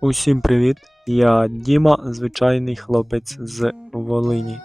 Усім привіт! Я Діма, звичайний хлопець з Волині.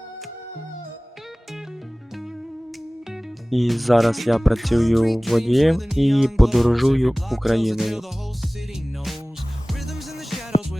І зараз я працюю водієм і подорожую Україною.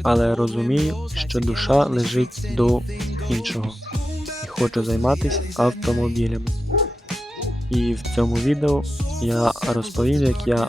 Але розумію, що душа лежить до іншого і хочу займатися автомобілями. І в цьому відео я розповім, як я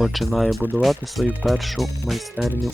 починаю будувати свою першу майстерню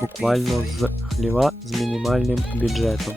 буквально з хліва з мінімальним бюджетом.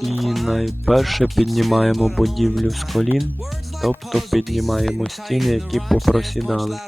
І найперше піднімаємо будівлю з колін, тобто піднімаємо стіни, які попросідали.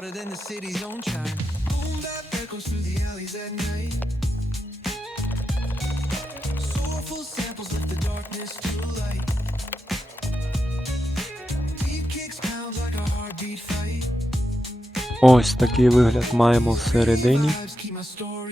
Ось такий вигляд маємо всередині,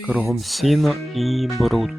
кругом сіно і бруд.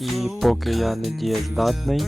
І поки я не дієздатний,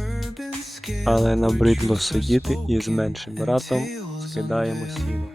але набридло сидіти і з меншим братом скидаємо сіно.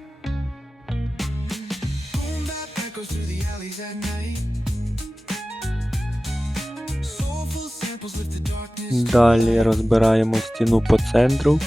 Далі розбираємо стіну по центру,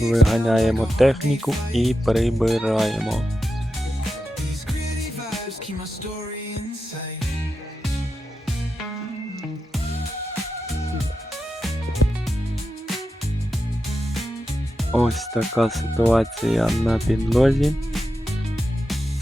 виганяємо техніку і прибираємо. Ось така ситуація на підлозі.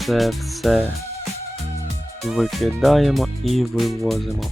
Це все викидаємо і вивозимо.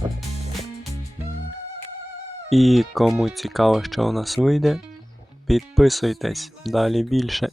І кому цікаво, що у нас вийде, підписуйтесь, далі більше.